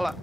Hola.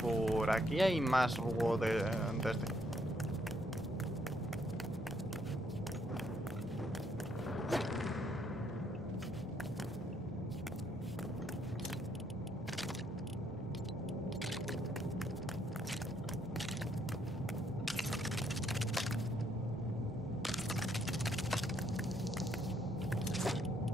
Por aquí hay más jugo de, de este.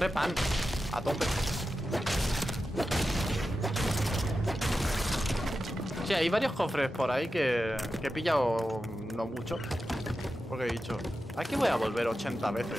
Encontré pan. A tope. Sí, hay varios cofres por ahí que, que he pillado no mucho. Porque he dicho, aquí voy a volver 80 veces.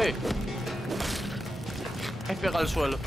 ¡Ey! Ahí pega al suelo.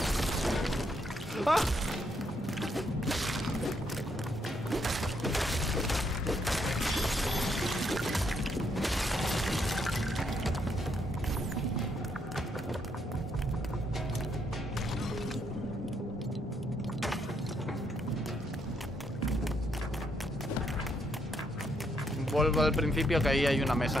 Vuelvo al principio que ahí hay una mesa.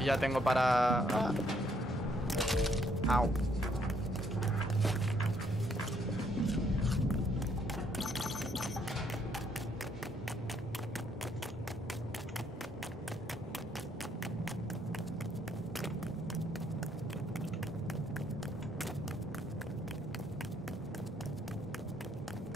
Y ya tengo para... Ah.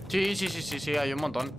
Sí, sí, sí, sí, sí, hay un montón.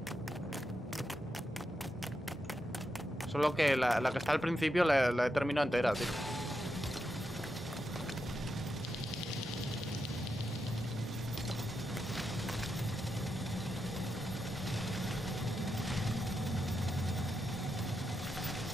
Solo que la, la que está al principio la, la he terminado entera, tío.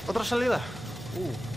¿Otra salida? Uh.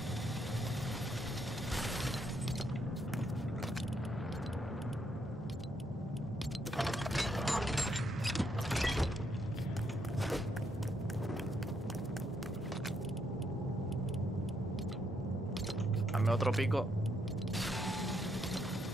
Dame otro pico.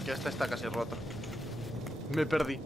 Que este está casi roto. Me perdí.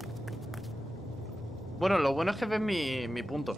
Bueno, lo bueno es que ves mi, mi punto.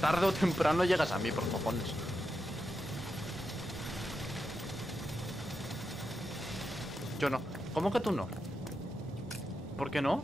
Tarde o temprano llegas a mí, por cojones. Yo no. ¿Cómo que tú no? ¿Por qué no?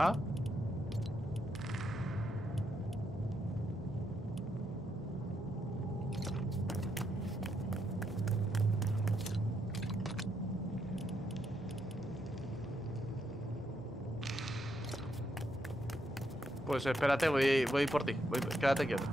¿Ah? Pues espérate, voy, voy por ti. Voy, quédate quieto.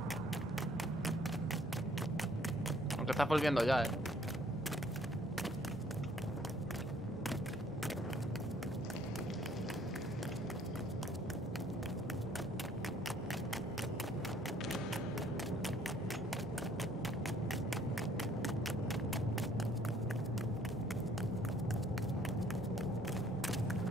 Aunque estás volviendo ya, eh.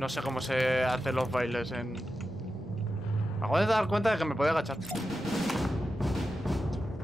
No sé cómo se hacen los bailes en... Acabo de dar cuenta de que me podía agachar.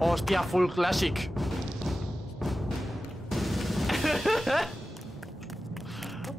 Hostia, full classic.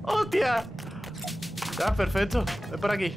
¡Hostia! Ya, perfecto. Ven por aquí.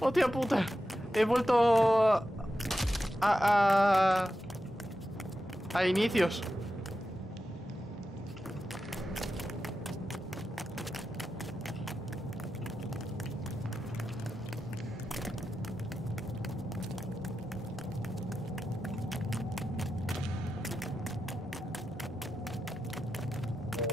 ¡Hostia puta! He vuelto a... a... a inicios.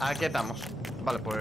Aquí estamos. Vale, pues...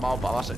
Vamos para base.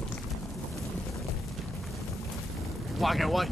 ¡Guau, qué guay!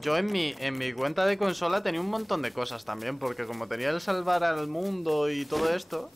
Yo en mi, en mi cuenta de consola tenía un montón de cosas también, porque como tenía el salvar al mundo y todo esto...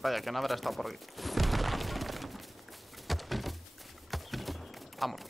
Vaya, que no habrá estado por aquí. Vamos.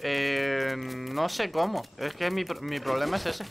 Eh, no sé cómo. Es que mi, mi problema es ese.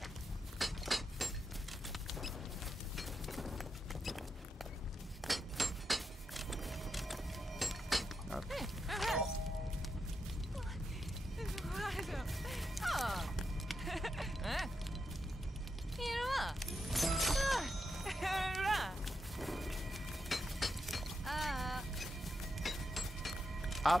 Ah,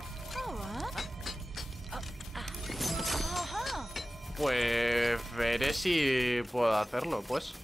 pues veré si puedo hacerlo, pues.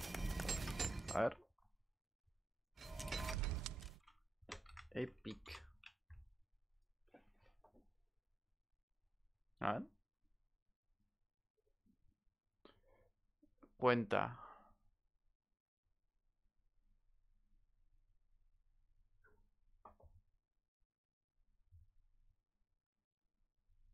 A ver. Epic. Cuenta.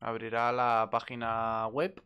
Abrirá la página web.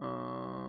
Ah.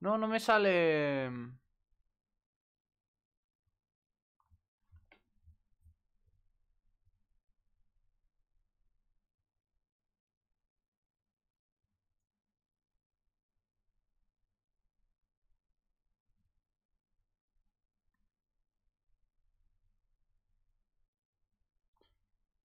No, no me sale...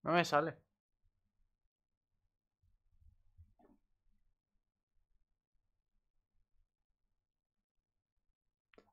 No me sale.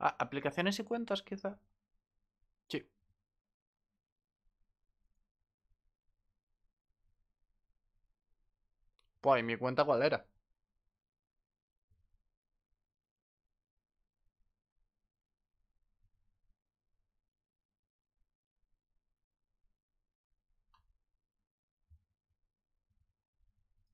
Ah, aplicaciones y cuentas, quizá. Sí. Pues, ¿y mi cuenta cuál era?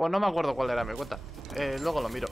Pues no me acuerdo cuál era mi cuenta. Eh, luego lo miro.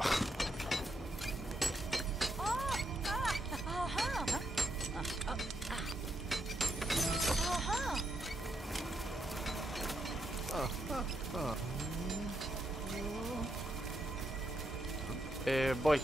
Eh, voy. Eh,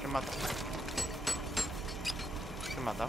¿Qué mata? ¿Qué mata?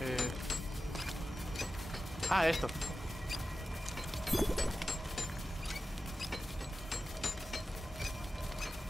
Eh... Ah, esto.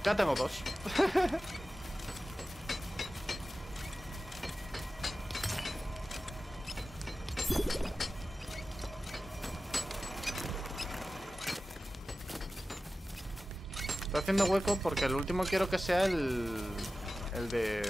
Ya tengo dos. Estoy haciendo hueco porque el último quiero que sea el... El de...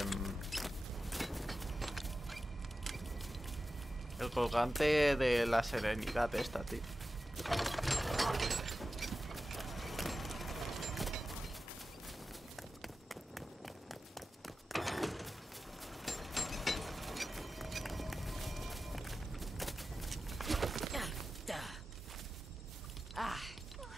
El colgante de la serenidad esta, tío.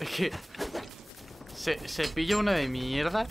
Es Se, se pilla una de mierda.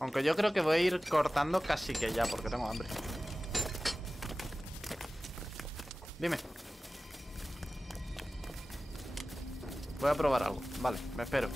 Aunque yo creo que voy a ir cortando casi que ya, porque tengo hambre. Dime. Voy a probar algo. Vale, me espero.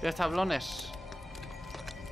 ¿Tienes tablones?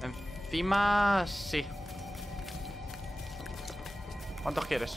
Encima... sí. ¿Cuántos quieres?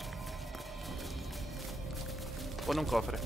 Pon un cofre.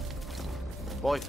Voy.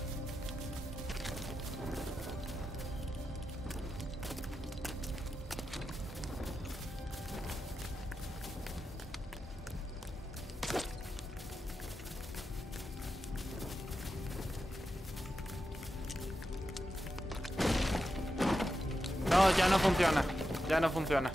Funciona. Ya no funciona.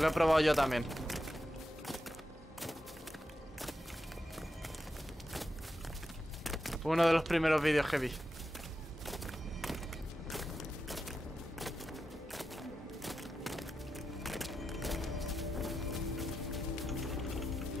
Lo he probado yo también. Uno de los primeros vídeos que vi.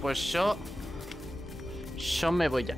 Pues yo... Yo me voy ya.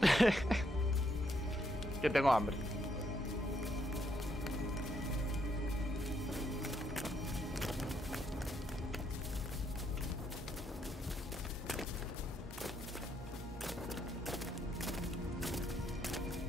que tengo hambre.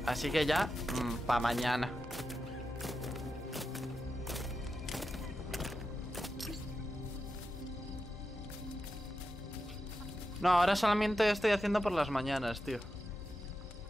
Así que ya, mmm, para mañana. No, ahora solamente estoy haciendo por las mañanas, tío.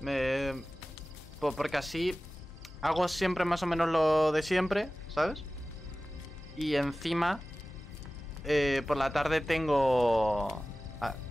Me... Porque así hago siempre más o menos lo de siempre, ¿sabes? Y encima, eh, por la tarde tengo...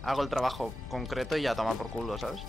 Hago el trabajo concreto y ya toma por culo, ¿sabes?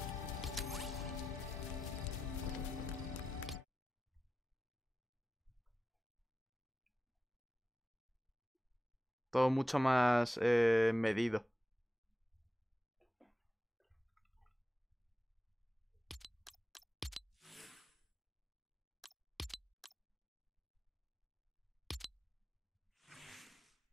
Todo mucho más eh, medido.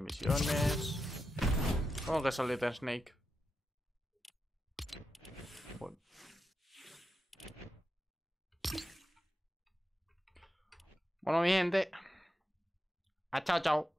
Misiones. ¿Cómo que solita Snake? Bueno. mi gente. Ah, chao, chao.